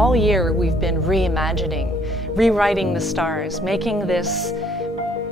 all year we've been reimagining, rewriting the stars, making this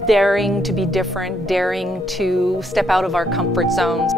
daring to be different, daring to step out of our comfort zones.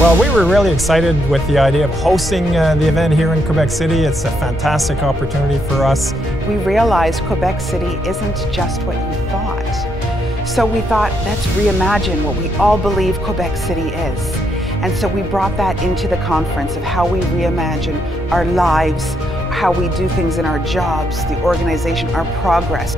Well, we were really excited with the idea of hosting uh, the event here in Quebec City. It's a fantastic opportunity for us. We realized Quebec City isn't just what you thought. So we thought, let's reimagine what we all believe Quebec City is. And so we brought that into the conference of how we reimagine our lives, how we do things in our jobs, the organization, our progress.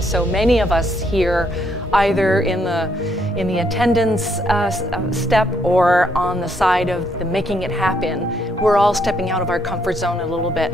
So many of us here, either in the in the attendance uh, step or on the side of the making it happen, we're all stepping out of our comfort zone a little bit.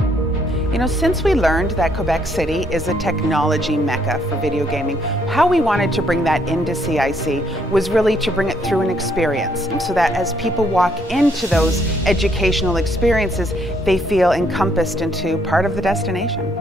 You know, since we learned that Quebec City is a technology mecca for video gaming, how we wanted to bring that into CIC was really to bring it through an experience so that as people walk into those educational experiences, they feel encompassed into part of the destination.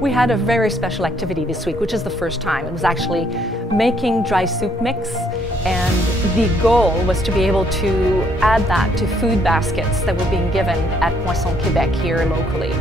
We had a very special activity this week, which is the first time. It was actually making dry soup mix, and the goal was to be able to add that to food baskets that were being given at Moisson Québec here locally.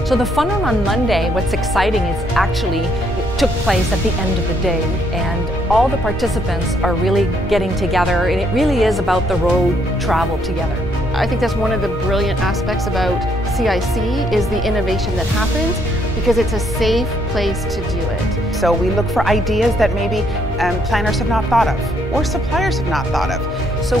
So the fun run on Monday, what's exciting is actually it took place at the end of the day and all the participants are really getting together and it really is about the road travel together. I think that's one of the brilliant aspects about CIC is the innovation that happens because it's a safe place to do it. So we look for ideas that maybe um, planners have not thought of or suppliers have not thought of. So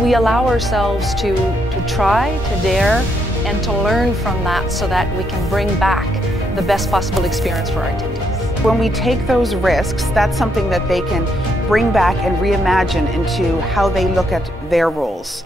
we allow ourselves to, to try, to dare, and to learn from that so that we can bring back the best possible experience for our attendees. When we take those risks, that's something that they can bring back and reimagine into how they look at their roles.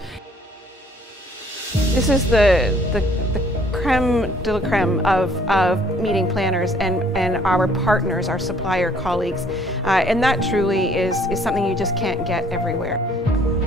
This is the, the, the creme de la creme of, of meeting planners and, and our partners, our supplier colleagues. Uh, and that truly is, is something you just can't get everywhere.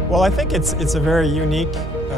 Well, I think it's, it's a very unique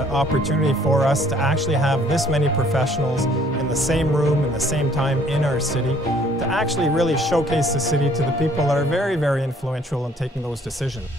opportunity for us to actually have this many professionals in the same room, in the same time in our city, to actually really showcase the city to the people that are very, very influential in taking those decisions.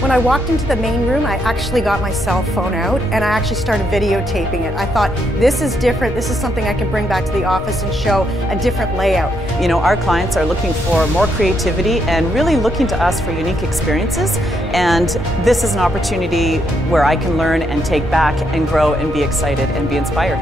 When I walked into the main room, I actually got my cell phone out and I actually started videotaping it. I thought, this is different. This is something I can bring back to the office and show a different layout. You know, our clients are looking for more creativity and really looking to us for unique experiences. And this is an opportunity where I can learn and take back and grow and be excited and be inspired.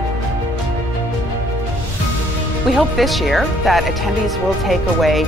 We hope this year that attendees will take away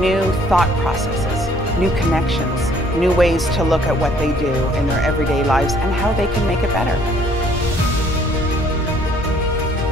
new thought processes, new connections, new ways to look at what they do in their everyday lives and how they can make it better.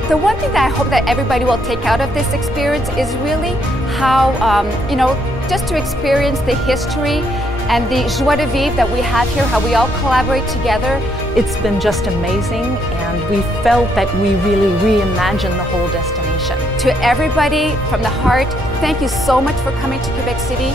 The one thing that I hope that everybody will take out of this experience is really how, um, you know, just to experience the history and the joie de vivre that we have here, how we all collaborate together. It's been just amazing and we felt that we really reimagined the whole destination. To everybody from the heart, thank you so much for coming to Quebec City.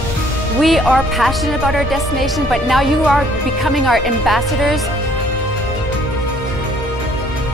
We are passionate about our destination, but now you are becoming our ambassadors.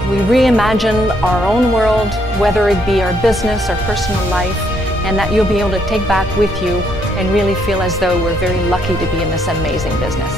We reimagine our own world, whether it be our business or personal life, and that you'll be able to take back with you and really feel as though we're very lucky to be in this amazing business.